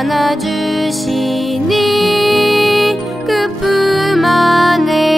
안아주시니 그뿐만에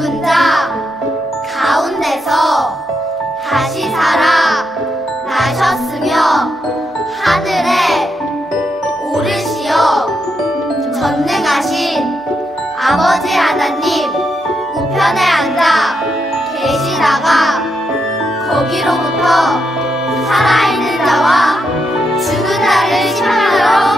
군자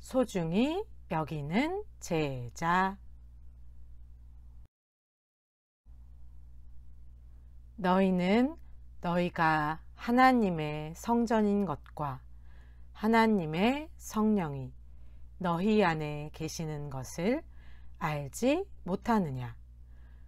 소중히 여기는 제자 너희는 너희가 하나님의 성전인 것과 하나님의 성령이 너희 안에 계시는 것을 알지 못하느냐.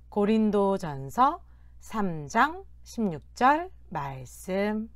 고린도 전서 3장 16절 말씀.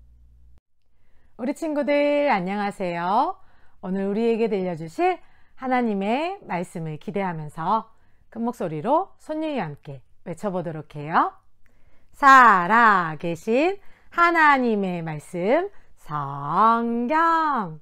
우리 친구들 안녕하세요. 오늘 우리에게 들려주실 하나님의 말씀을 기대하면서 큰 목소리로 손님이 함께 외쳐보도록 해요. 살아계신 하나님의 말씀 성경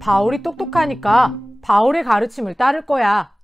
바울이 똑똑하니까 바울의 가르침을 따를 거야.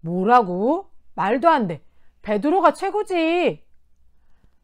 뭐라고? 말도 안 돼. 베드로가 최고지.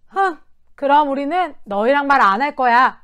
흥, 그럼 우리는 너희랑 말 안 할 거야.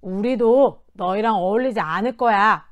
우리도 너희랑 어울리지 않을 거야.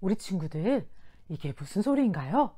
우리 친구들, 이게 무슨 소리인가요?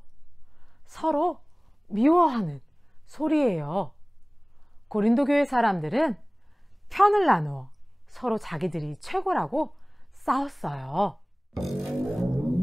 서로 미워하는 소리예요. 고린도 교회 사람들은 편을 나누어 서로 자기들이 최고라고 싸웠어요.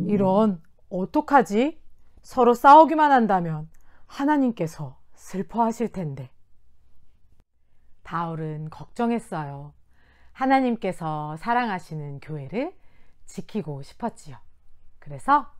이런 어떡하지? 서로 싸우기만 한다면 하나님께서 슬퍼하실 텐데. 바울은 걱정했어요. 하나님께서 사랑하시는 교회를 지키고 싶었지요. 그래서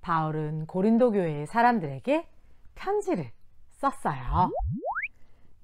바울은 고린도 교회의 사람들에게 편지를 썼어요.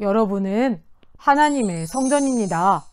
여러분은 하나님의 성전입니다.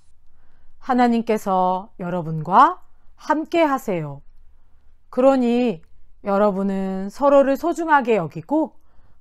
하나님께서 여러분과 함께 하세요. 그러니 여러분은 서로를 소중하게 여기고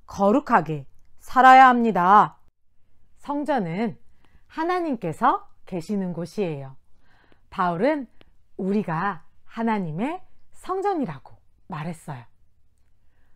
거룩하게 살아야 합니다. 성전은 하나님께서 계시는 곳이에요. 바울은 우리가 하나님의 성전이라고 말했어요.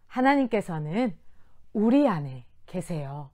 하나님께서는 우리 안에 계세요.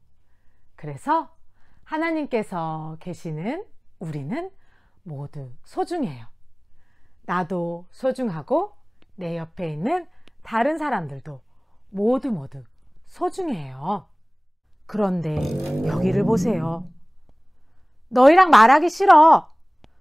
그래서 하나님께서 계시는 우리는 모두 소중해요. 나도 소중하고 내 옆에 있는 다른 사람들도 모두 모두 소중해요. 그런데 여기를 보세요. 너희랑 말하기 싫어.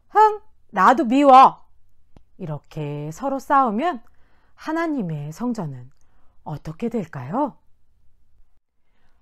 흥, 나도 미워. 이렇게 서로 싸우면 하나님의 성전은 어떻게 될까요?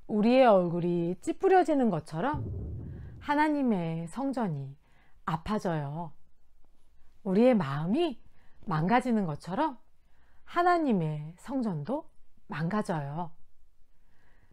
우리의 얼굴이 찌푸려지는 것처럼 하나님의 성전이 아파져요. 우리의 마음이 망가지는 것처럼 하나님의 성전도 망가져요.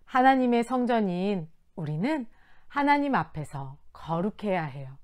하나님의 성전인 우리는 하나님 앞에서 거룩해야 해요.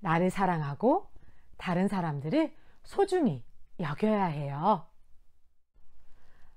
나를 사랑하고 다른 사람들을 소중히 여겨야 해요.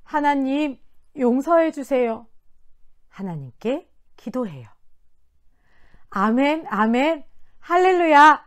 하나님, 용서해 주세요. 하나님께 기도해요. 아멘, 아멘, 할렐루야!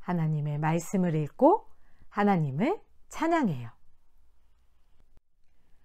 하나님의 말씀을 읽고 하나님을 찬양해요.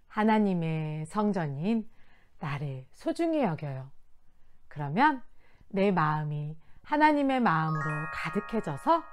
하나님의 성전인 나를 소중히 여겨요. 그러면 내 마음이 하나님의 마음으로 가득해져서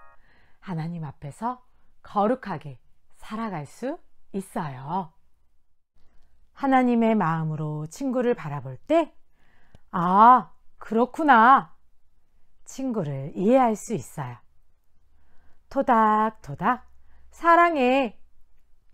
하나님 앞에서 거룩하게 살아갈 수 있어요. 하나님의 마음으로 친구를 바라볼 때, 아, 그렇구나. 친구를 이해할 수 있어요. 토닥토닥 사랑해.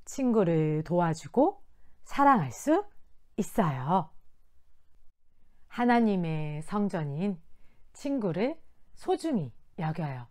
친구를 도와주고 사랑할 수 있어요. 하나님의 성전인 친구를 소중히 여겨요.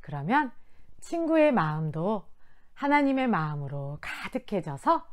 그러면 친구의 마음도 하나님의 마음으로 가득해져서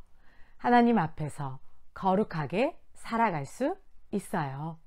하나님 앞에서 거룩하게 살아갈 수 있어요.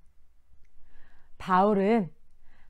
바울은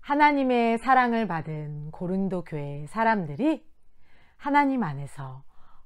하나님의 사랑을 받은 고른도 교회 사람들이 하나님 안에서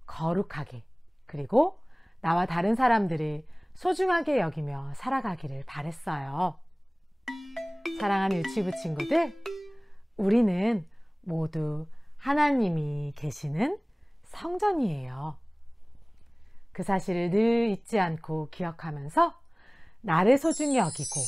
거룩하게 그리고 나와 다른 사람들을 소중하게 여기며 살아가기를 바랬어요. 사랑하는 유치부 친구들, 우리는 모두 하나님이 계시는 성전이에요. 그 사실을 늘 잊지 않고 기억하면서 나를 소중히 여기고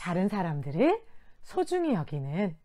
다른 사람들을 소중히 여기는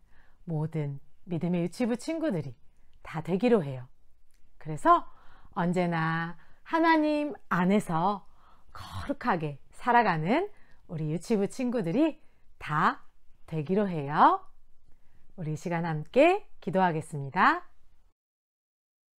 모든 믿음의 유치부 친구들이 다 되기로 해요. 그래서 언제나 하나님 안에서 거룩하게 살아가는 우리 유치부 친구들이 다 되기로 해요. 우리 시간 함께 기도하겠습니다.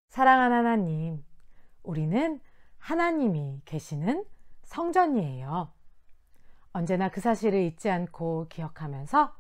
사랑하는 하나님, 우리는 하나님이 계시는 성전이에요. 언제나 그 사실을 잊지 않고 기억하면서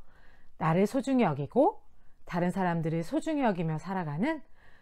나를 소중히 여기고 다른 사람들을 소중히 여기며 살아가는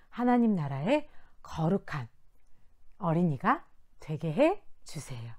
하나님 나라의 거룩한 어린이가 되게 해 주세요.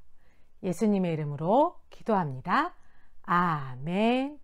예수님의 이름으로 기도합니다. 아멘.